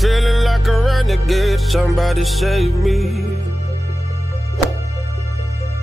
feeling like a renegade. Somebody save me.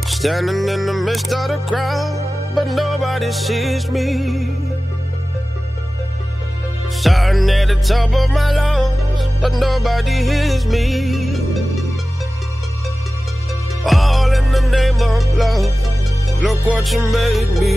Standing in the midst of the crowd, but nobody sees me. Shouting at the top of my lungs, but nobody hears me. All in the name of love. Look what you made me.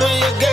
Again, again,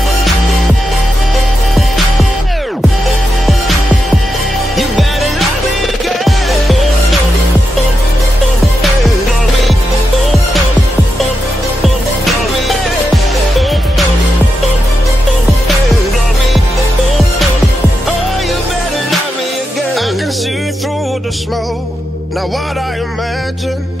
the smoke. Now what I imagined.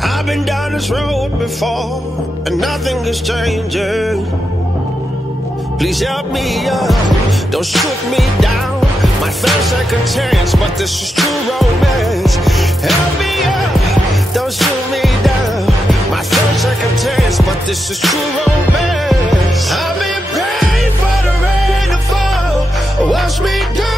I've been down this road before, and nothing is changing. Please help me up, don't shoot me down. My third second chance, but this is true romance. Help me up, don't shoot me down. My third second chance, but this is true romance.